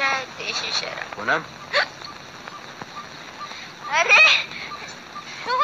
है देशी शराब पूनम अरे तुम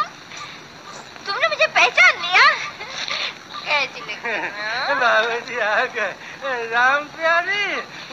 तुमने मुझे पहचान लिया? कैसी हाँ? बाबू जी आ गए। राम प्यारी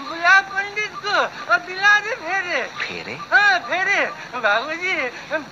बुला पंडित को और दिला दे फेरे। फेरे? हाँ फेरे। बाबूजी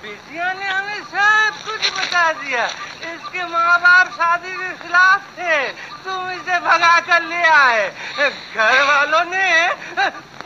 बिटिया ने हमें सब कुछ बता दिया। इसके माँ बाप शादी के खिलाफ थे। तुम इसे भगा कर ले आए। घर वालों ने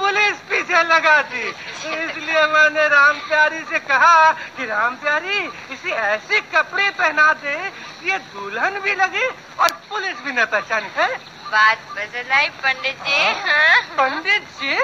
पुलिस पीछे लगा दी। इसलिए मैंने राम प्यारी से कहा कि राम प्यारी इसे ऐसे कपड़े पहना दे कि ये दुल्हन भी लगे और पुलिस भी न पहचान है? बात बदल आई पंडित जी हाँ। पंडित जी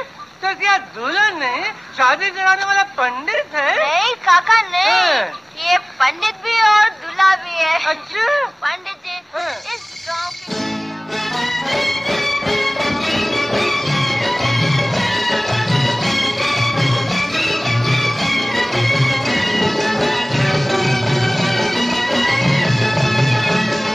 तो क्या दुल्हन नहीं? शादी कराने वाला पंडित है? नहीं काका नहीं। हाँ। ये पंडित भी और दूल्हा भी है। अच्छा। पंडित जी हाँ। इस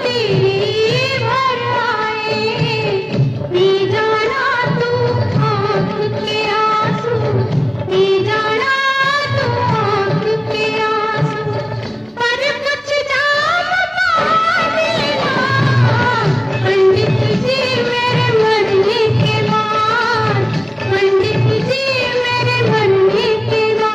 तेरी